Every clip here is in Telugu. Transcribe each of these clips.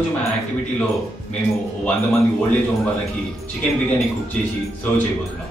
రోజు మా యాక్టివిటీలో మేము వంద మంది ఓల్డ్ ఏజ్ హోమ్ వాళ్ళకి చికెన్ బిర్యానీ కుక్ చేసి సర్వ్ చేయబోతున్నాం.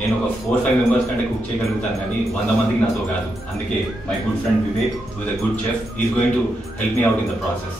నేను ఒక ఫోర్ ఫైవ్ మెంబర్స్ కంటే కుక్ చేయగలుగుతాను కానీ వంద మందికి నాతో కాదు. అందుకే my good friend Vivek who is a good chef is going to help me out in the process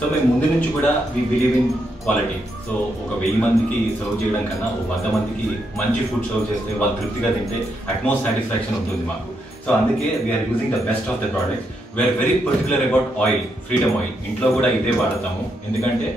so మేము ముందు నుంచి కూడా we believe in quality so ఒక వెయ్యి మందికి సర్వ్ చేయడం కన్నా ఒక వంద మందికి మంచి ఫుడ్ సర్వ్ చేస్తే వాళ్ళు తృప్తిగా తింటే అట్మోస్ట్ సాటిస్ఫాక్షన్ ఉంటుంది మాకు. సో అందుకే we're using the best of the product we're very particular about oil Freedom oil ఇంట్లో కూడా ఇదే వాడతాము. ఎందుకంటే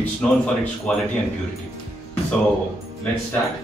it's known for its quality and purity so let start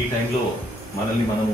ఈ టైంలో మనల్ని మనము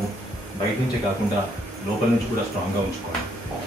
బయట నుంచే కాకుండా లోపల నుంచి కూడా స్ట్రాంగ్గా ఉంచుకోవాలి.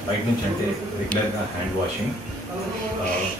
బయట నుంచి అంటే రెగ్యులర్గా hand washing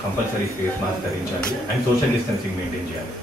compulsory face mask ధరించాలి అండ్ సోషల్ డిస్టెన్సింగ్ మెయింటైన్ చేయాలి.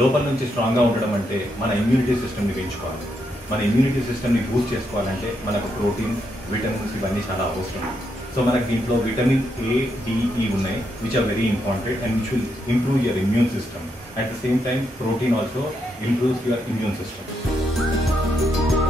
లోపల నుంచి స్ట్రాంగ్గా ఉండడం అంటే మన ఇమ్యూనిటీ సిస్టమ్ని పెంచుకోవాలి. మన ఇమ్యూనిటీ సిస్టమ్ని బూస్ట్ చేసుకోవాలంటే మనకు ప్రోటీన్ విటమిన్స్ ఇవన్నీ చాలా అవసరం. సో మనకి దీంట్లో విటమిన్ ఏ డిఈ ఉన్నాయి which are very important and which will improve your immune system at the same time protein also improves your immune system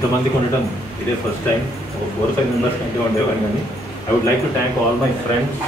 ఇంతమంది ఉండటం ఇదే ఫస్ట్ టైం ఒక ఫోర్ ఫైవ్ మెంబర్స్ కంటే ఉండేవాడిని కానీ I would like to thank all my friends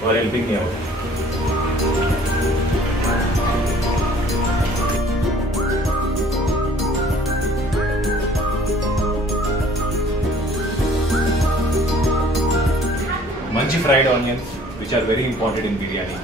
for helping me out మంచి fried onions which are very important in biryani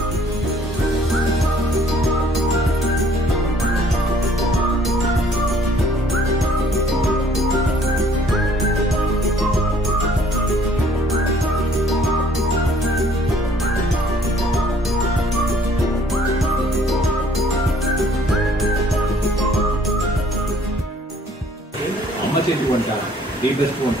innocent అంటారు ది బెస్ట్ వంట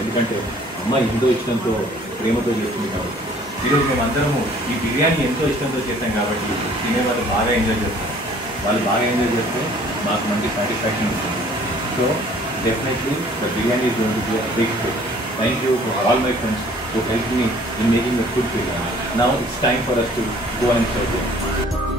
ఎందుకంటే అమ్మ ఎంతో ఇష్టంతో ప్రేమతో చేస్తుంది కాబట్టి. ఈరోజు మేము అందరము ఈ బిర్యానీ ఎంతో ఇష్టంతో చేస్తాం కాబట్టి తినే వాళ్ళు బాగా ఎంజాయ్ చేస్తారు. వాళ్ళు బాగా ఎంజాయ్ చేస్తే మాకు మంచి సాటిస్ఫాక్షన్ ఉంటుంది. So definitely the biryani is going to be big food thank you for all my friends who helped me in making the food biryani. Now it's time for us to go and serve.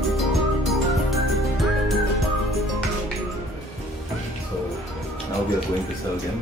now we are going to serve them.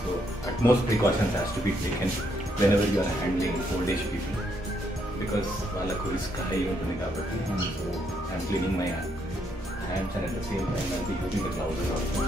So utmost precautions has to be taken whenever you are handling old age people because వాళ్ళకు రిస్క్ హై ఉంటుంది కాబట్టి so I'm cleaning my hands and at the same time I'll be using the gloves also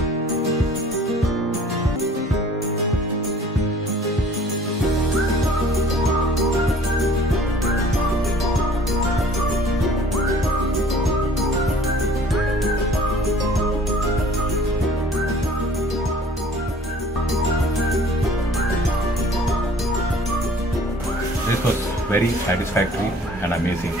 Very satisfactory and amazing.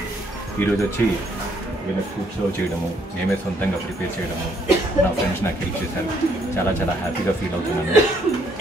ఈరోజు వచ్చి వీళ్ళ ఫుడ్ చేయడము మేమే సొంతంగా ప్రిపేర్ చేయడము నా ఫ్రెండ్స్ నాకు హెల్ప్ చేశారు. చాలా చాలా హ్యాపీగా ఫీల్ అవుతున్నాను.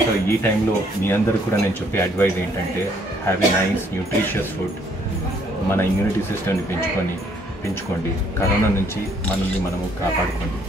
సో ఈ టైంలో మీ అందరూ కూడా నేను చెప్పే అడ్వైజ్ ఏంటంటే have a nice nutritious food మన ఇమ్యూనిటీ సిస్టమ్ని పెంచుకొని పెంచుకోండి. కరోనా నుంచి మనల్ని మనము కాపాడుకోండి.